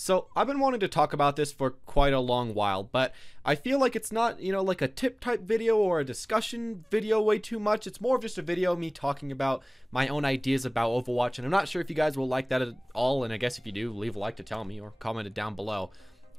So, I've been wanting to talk about this for quite a long while, but I feel like it's not, you know, like a tip type video or a discussion video way too much. It's more of just a video me talking about my own ideas about Overwatch, and I'm not sure if you guys will like that at all, and I guess if you do, leave a like to tell me or comment it down below.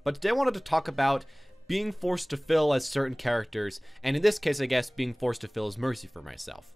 But today I wanted to talk about being forced to fill as certain characters, and in this case, I guess, being forced to fill as Mercy for myself.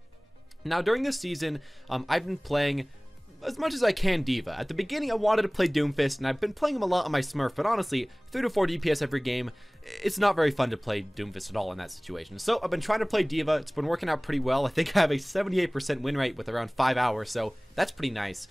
Now, during this season, um, I've been playing as much as I can D.Va. At the beginning, I wanted to play Doomfist, and I've been playing him a lot on my Smurf, but honestly, 3 to 4 DPS every game, it's not very fun to play Doomfist at all in that situation. So I've been trying to play D.Va, it's been working out pretty well. I think I have a 78% win rate with around 5 hours, so that's pretty nice.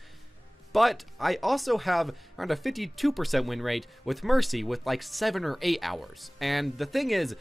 But I also have around a 52% win rate with Mercy with like 7 or 8 hours. And the thing is,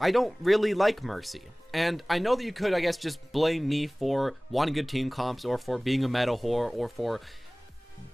I don't really like Mercy. And I know that you could, I guess, just blame me for wanting good team comps or for being a meta whore or for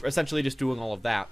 essentially just doing all of that.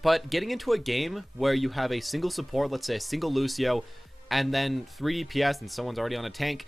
But getting into a game where you have a single support, let's say a single Lucio, and then 3 DPS and someone's already on a tank,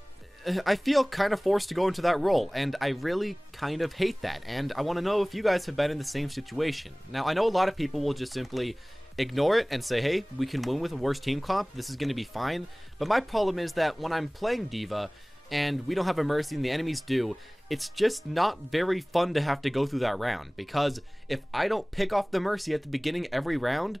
I feel kind of forced to go into that role, and I really kind of hate that. And I want to know if you guys have been in the same situation. Now, I know a lot of people will just simply ignore it and say, hey, we can win with a worse team comp. This is going to be fine. But my problem is that when I'm playing D.Va and we don't have a Mercy and the enemies do, it's just not very fun to have to go through that round. Because if I don't pick off the Mercy at the beginning every round,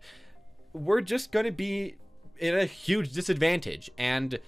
we're just going to be in a huge disadvantage. And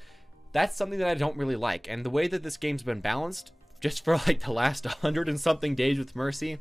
that's something that I don't really like. And the way that this game's been balanced, just for like the last 100 and something days with Mercy,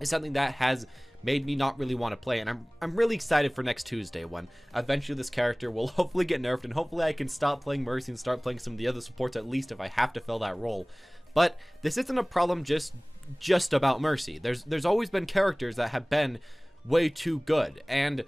is something that has made me not really want to play. And I'm, I'm really excited for next Tuesday when eventually this character will hopefully get nerfed and hopefully I can stop playing Mercy and start playing some of the other supports at least if I have to fill that role. But this isn't a problem just just about Mercy. There's there's always been characters that have been way too good. And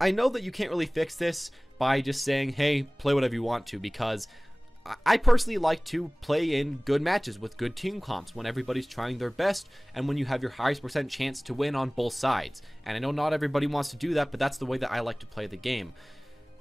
I know that you can't really fix this by just saying, hey, play whatever you want to, because I personally like to play in good matches with good team comps when everybody's trying their best and when you have your highest percent chance to win on both sides. And I know not everybody wants to do that, but that's the way that I like to play the game.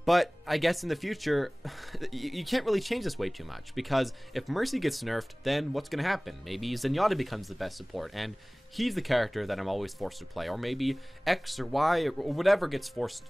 But I guess in the future, you can't really change this way too much because if Mercy gets nerfed, then what's going to happen? Maybe Zenyatta becomes the best support and he's the character that I'm always forced to play. Or maybe X or Y or whatever gets forced,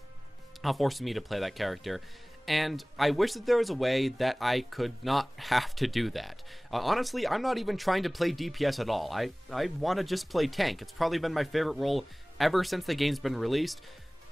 uh, forcing me to play that character and I wish that there was a way that I could not have to do that. Uh, honestly, I'm not even trying to play DPS at all. I, I want to just play tank. It's probably been my favorite role ever since the game's been released,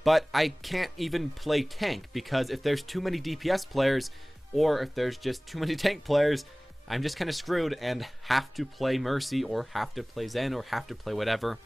but I can't even play tank because if there's too many DPS players or if there's just too many tank players, I'm just kind of screwed and have to play Mercy or have to play Zen or have to play whatever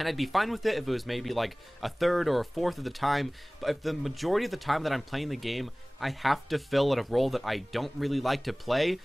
and I'd be fine with it if it was maybe like a third or a fourth of the time, but if the majority of the time that I'm playing the game, I have to fill at a role that I don't really like to play,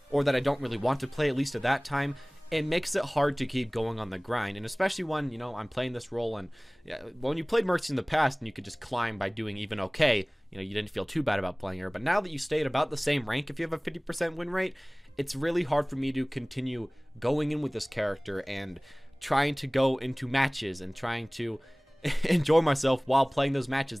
or that I don't really want to play, at least at that time, it makes it hard to keep going on the grind, and especially when, you know, I'm playing this role, and yeah, when you played Mercy in the past, and you could just climb by doing even okay, you know, you didn't feel too bad about playing her, but now that you stay at about the same rank, if you have a 50% win rate, it's really hard for me to continue going in with this character and trying to go into matches and trying to enjoy myself while playing those matches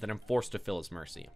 that I'm forced to fill as Mercy.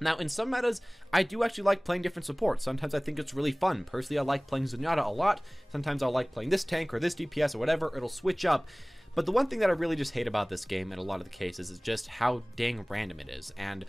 Now, in some metas, I do actually like playing different supports. Sometimes I think it's really fun. Personally, I like playing Zenyatta a lot. Sometimes I'll like playing this tank or this DPS or whatever. It'll switch up. But the one thing that I really just hate about this game in a lot of the cases is just how dang random it is. And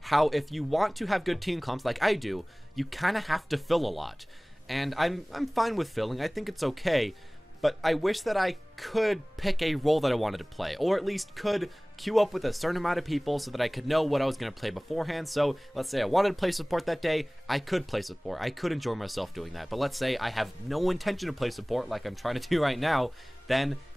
how if you want to have good team comps like I do, you kind of have to fill a lot. And I'm, I'm fine with filling. I think it's okay but I wish that I could pick a role that I wanted to play, or at least could queue up with a certain amount of people so that I could know what I was going to play beforehand. So let's say I wanted to play support that day, I could play support. I could enjoy myself doing that. But let's say I have no intention to play support like I'm trying to do right now, then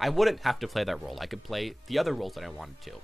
I wouldn't have to play that role. I could play the other roles that I wanted to.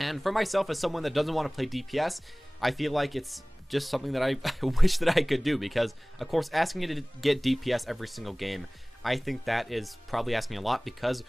And for myself, as someone that doesn't want to play DPS, I feel like it's just something that I, I wish that I could do because, of course, asking you to get DPS every single game I think that is probably asking a lot because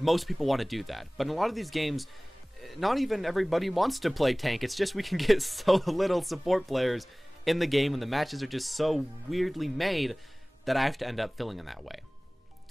most people want to do that. But in a lot of these games, eh, not even everybody wants to play tank. It's just we can get so little support players in the game and the matches are just so weirdly made that I have to end up filling in that way.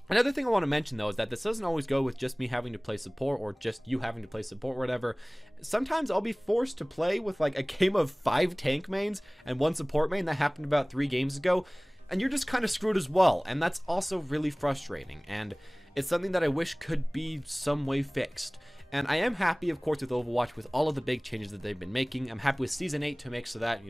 Another thing I want to mention though is that this doesn't always go with just me having to play support or just you having to play support or whatever. Sometimes I'll be forced to play with like a game of five tank mains and one support main that happened about three games ago and you're just kind of screwed as well. And that's also really frustrating. And it's something that I wish could be some way fixed. And I am happy, of course, with Overwatch with all of the big changes that they've been making. I'm happy with Season 8 to make so that, you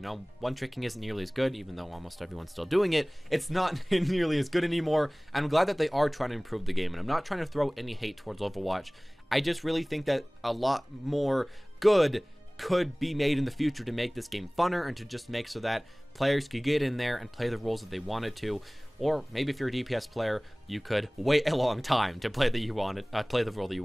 know, one tricking isn't nearly as good, even though almost everyone's still doing it. It's not nearly as good anymore. I'm glad that they are trying to improve the game, and I'm not trying to throw any hate towards Overwatch. I just really think that a lot more good could be made in the future to make this game funner and to just make so that players could get in there and play the roles that they wanted to or maybe if you're a DPS player, you could wait a long time to play that you wanted, uh, play the role that you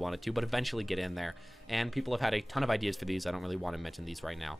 wanted to, but eventually get in there. And people have had a ton of ideas for these. I don't really want to mention these right now.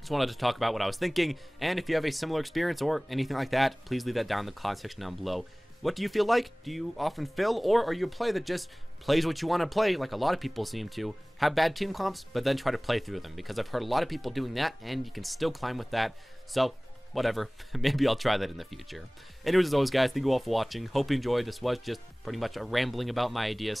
Just wanted to talk about what I was thinking, and if you have a similar experience or anything like that, please leave that down in the comment section down below. What do you feel like? Do you often fill, or are you a player that just plays what you want to play, like a lot of people seem to, have bad team comps, but then try to play through them? Because I've heard a lot of people doing that, and you can still climb with that. So whatever. Maybe I'll try that in the future. Anyways, as always, guys, thank you all for watching. Hope you enjoyed. This was just pretty much a rambling about my ideas.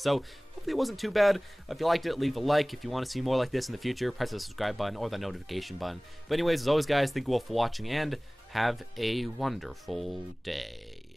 So hopefully it wasn't too bad. If you liked it, leave a like. If you want to see more like this in the future, press the subscribe button or the notification button. But anyways, as always, guys, thank you all for watching and have a wonderful day.